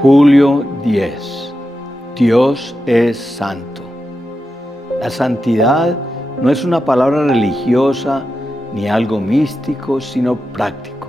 Julio 10. Dios es santo. La santidad no es una palabra religiosa ni algo místico, sino práctico.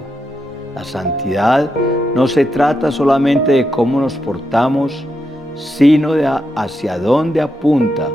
La santidad no se trata solamente de cómo nos portamos, sino de hacia dónde apunta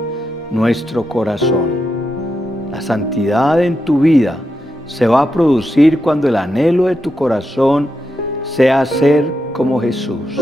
nuestro corazón. La santidad en tu vida se va a producir cuando el anhelo de tu corazón sea ser como Jesús.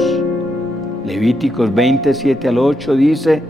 Levíticos 27 al 8 dice,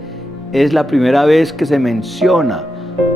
es la primera vez que se menciona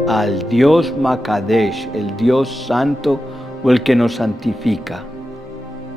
al Dios Makadesh, el Dios santo o el que nos santifica.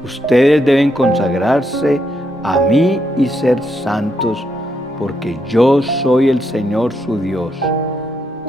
Ustedes deben consagrarse a mí y ser santos, porque yo soy el Señor su Dios.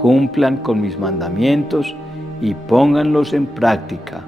Cumplan con mis mandamientos y pónganlos en práctica.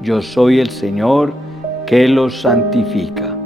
Yo soy el Señor que los santifica.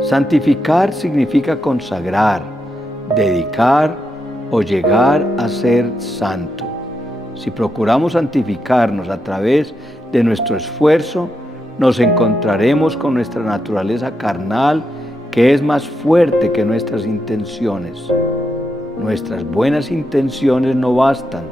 Santificar significa consagrar, dedicar o llegar a ser santo. Si procuramos santificarnos a través de nuestro esfuerzo, nos encontraremos con nuestra naturaleza carnal que es más fuerte que nuestras intenciones. Nuestras buenas intenciones no bastan.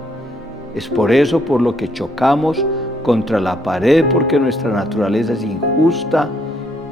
Es por eso por lo que chocamos contra la pared porque nuestra naturaleza es injusta,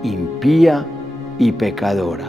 impía y pecadora.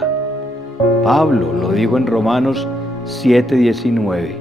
Pablo lo dijo en Romanos 7:19,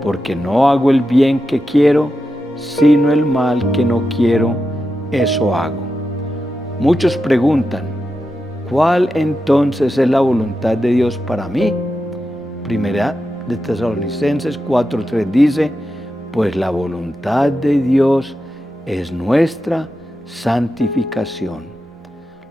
porque no hago el bien que quiero, sino el mal que no quiero, eso hago. Muchos preguntan, ¿cuál entonces es la voluntad de Dios para mí? Primera de Tesalonicenses 4:3 dice, pues la voluntad de Dios es nuestra santificación.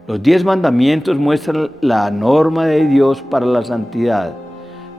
Los diez mandamientos muestran la norma de Dios para la santidad,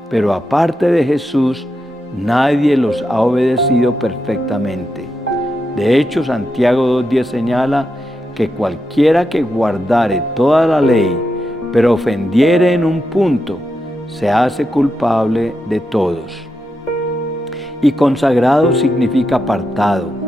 pero aparte de Jesús, nadie los ha obedecido perfectamente. De hecho, Santiago 2.10 señala que cualquiera que guardare toda la ley, pero ofendiere en un punto, se hace culpable de todos. Y consagrado significa apartado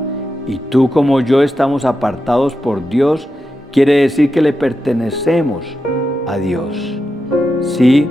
y tú como yo estamos apartados por Dios, quiere decir que le pertenecemos a Dios. Si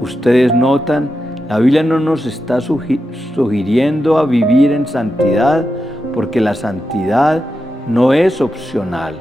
ustedes notan, la Biblia no nos está sugiriendo a vivir en santidad porque la santidad no es opcional.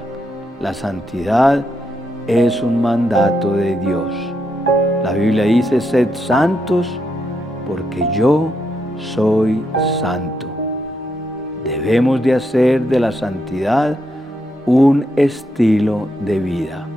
La santidad es un mandato de Dios. La Biblia dice, sed santos porque yo soy santo. Debemos de hacer de la santidad un estilo de vida.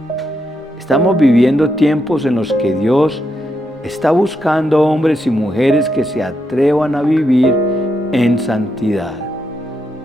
Estamos viviendo tiempos en los que Dios está buscando hombres y mujeres que se atrevan a vivir en santidad.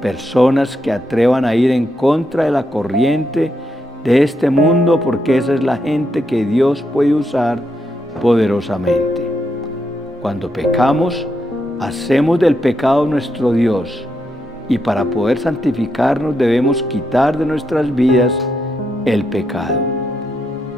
Personas que atrevan a ir en contra de la corriente de este mundo porque esa es la gente que Dios puede usar poderosamente. Cuando pecamos, hacemos del pecado nuestro Dios y para poder santificarnos debemos quitar de nuestras vidas el pecado.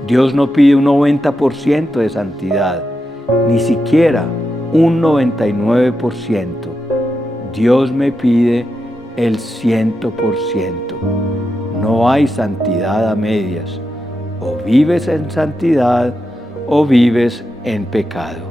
Dios no pide un 90% de santidad, ni siquiera un 99%. Dios me pide el 100%. No hay santidad a medias. O vives en santidad o vives en pecado.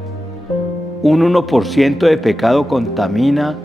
Un 1% de pecado contamina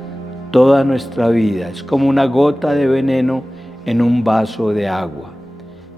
toda nuestra vida. Es como una gota de veneno en un vaso de agua.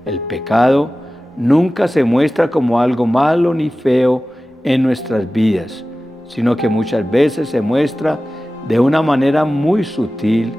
El pecado nunca se muestra como algo malo ni feo en nuestras vidas, sino que muchas veces se muestra de una manera muy sutil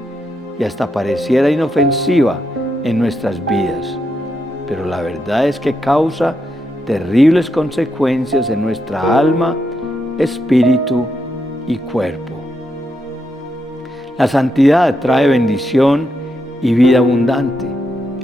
y hasta pareciera inofensiva en nuestras vidas. Pero la verdad es que causa terribles consecuencias en nuestra alma, espíritu y cuerpo. La santidad trae bendición y vida abundante.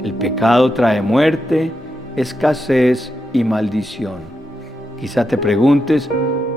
El pecado trae muerte, escasez y maldición. Quizá te preguntes,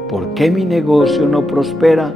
¿por qué mi negocio no prospera?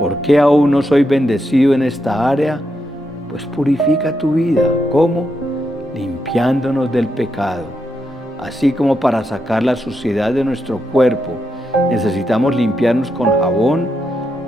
¿Por qué aún no soy bendecido en esta área? Pues purifica tu vida. ¿Cómo? Limpiándonos del pecado. Así como para sacar la suciedad de nuestro cuerpo necesitamos limpiarnos con jabón,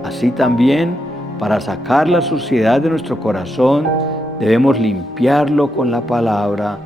así también para sacar la suciedad de nuestro corazón, debemos limpiarlo con la palabra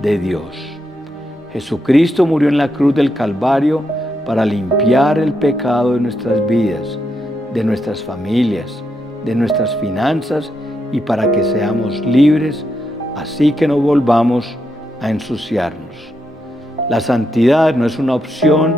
de Dios. Jesucristo murió en la cruz del Calvario para limpiar el pecado de nuestras vidas, de nuestras familias, de nuestras finanzas y para que seamos libres, así que no volvamos a ensuciarnos. La santidad no es una opción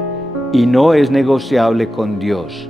y no es negociable con Dios.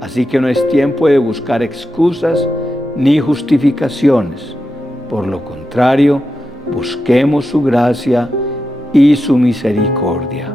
Así que no es tiempo de buscar excusas ni justificaciones. Por lo contrario, busquemos su gracia y su misericordia.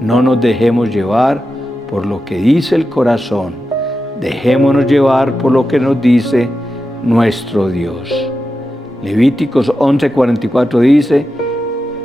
No nos dejemos llevar por lo que dice el corazón. Dejémonos llevar por lo que nos dice nuestro Dios. Levíticos 11:44 dice,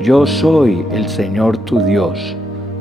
yo soy el Señor tu Dios.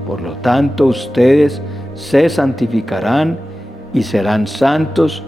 Por lo tanto, ustedes se santificarán y serán santos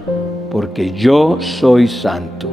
porque yo soy santo.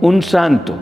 Un santo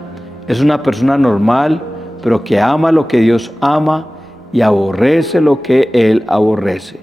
es una persona normal, pero que ama lo que Dios ama y aborrece lo que Él aborrece.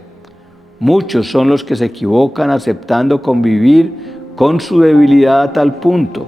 Muchos son los que se equivocan aceptando convivir con su debilidad a tal punto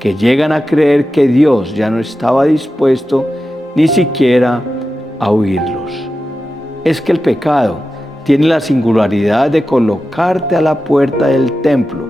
que llegan a creer que Dios ya no estaba dispuesto ni siquiera a oírlos. Es que el pecado tiene la singularidad de colocarte a la puerta del templo,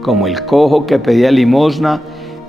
como el cojo que pedía limosna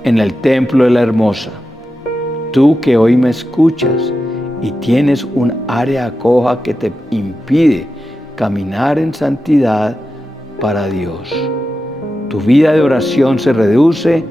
en el templo de la hermosa. Tú que hoy me escuchas y tienes un área coja que te impide caminar en santidad para Dios. Tu vida de oración se reduce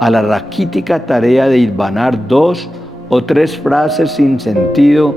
a la raquítica tarea de hilvanar dos o tres frases sin sentido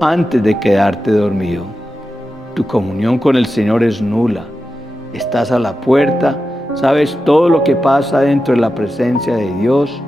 antes de quedarte dormido. Tu comunión con el Señor es nula. Estás a la puerta, sabes todo lo que pasa dentro de la presencia de Dios,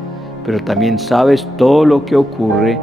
pero también sabes todo lo que ocurre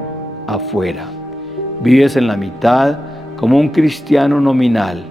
afuera. Vives en la mitad como un cristiano nominal.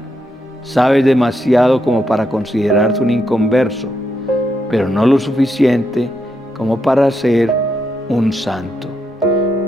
Sabes demasiado como para considerarte un inconverso, pero no lo suficiente como para ser un santo.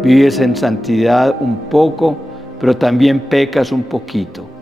Vives en santidad un poco, pero también pecas un poquito.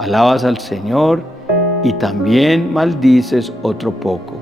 Alabas al Señor y también maldices otro poco.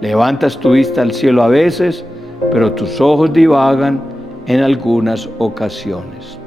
Levantas tu vista al cielo a veces, pero tus ojos divagan en algunas ocasiones.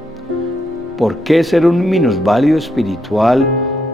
¿Por qué ser un minusválido espiritual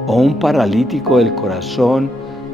o un paralítico del corazón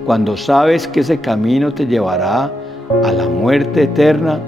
cuando sabes que ese camino te llevará a la muerte eterna?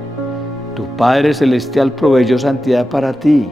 Tu Padre Celestial proveyó santidad para ti.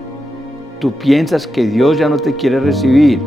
Tú piensas que Dios ya no te quiere recibir,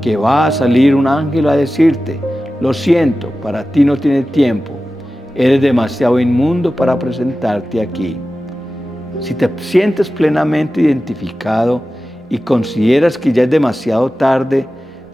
que va a salir un ángel a decirte, lo siento, para ti no tiene tiempo, eres demasiado inmundo para presentarte aquí. Si te sientes plenamente identificado y consideras que ya es demasiado tarde,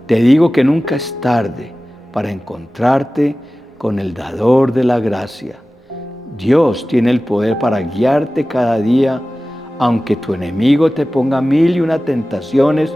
te digo que nunca es tarde para encontrarte con el dador de la gracia. Dios tiene el poder para guiarte cada día, aunque tu enemigo te ponga mil y una tentaciones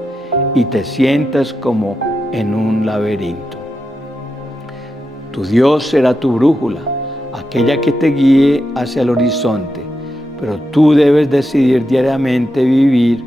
y te sientas como en un laberinto. Tu Dios será tu brújula, aquella que te guíe hacia el horizonte, pero tú debes decidir diariamente vivir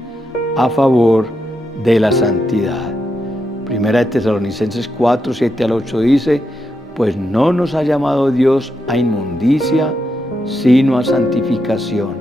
a favor de la santidad. Primera de Tesalonicenses 4, 7 al 8 dice, pues no nos ha llamado Dios a inmundicia, sino a santificación.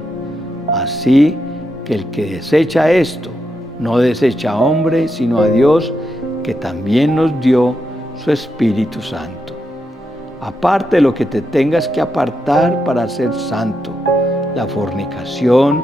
Así que el que desecha esto, no desecha a hombre, sino a Dios, que también nos dio su Espíritu Santo. Aparte de lo que te tengas que apartar para ser santo, la fornicación,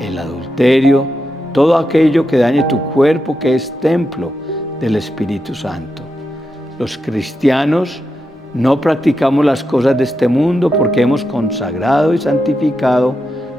el adulterio, todo aquello que dañe tu cuerpo que es templo del Espíritu Santo. Los cristianos no practicamos las cosas de este mundo porque hemos consagrado y santificado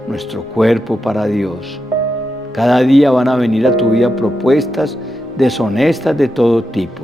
nuestro cuerpo para Dios. Cada día van a venir a tu vida propuestas deshonestas de todo tipo,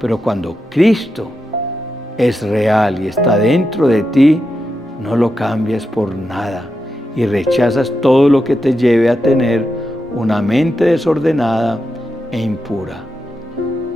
pero cuando Cristo es real y está dentro de ti, no lo cambias por nada y rechazas todo lo que te lleve a tener una mente desordenada e impura.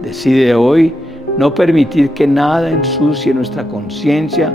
Decide hoy no permitir que nada ensucie nuestra conciencia,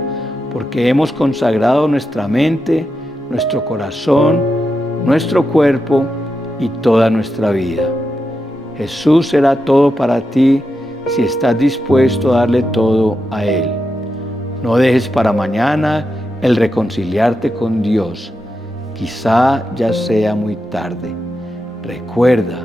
porque hemos consagrado nuestra mente, nuestro corazón, nuestro cuerpo y toda nuestra vida. Jesús será todo para ti si estás dispuesto a darle todo a Él. No dejes para mañana el reconciliarte con Dios. Quizá ya sea muy tarde. Recuerda,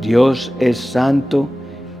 Dios es santo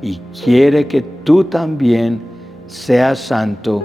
y quiere que tú también seas santo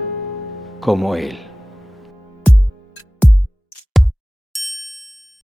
como Él.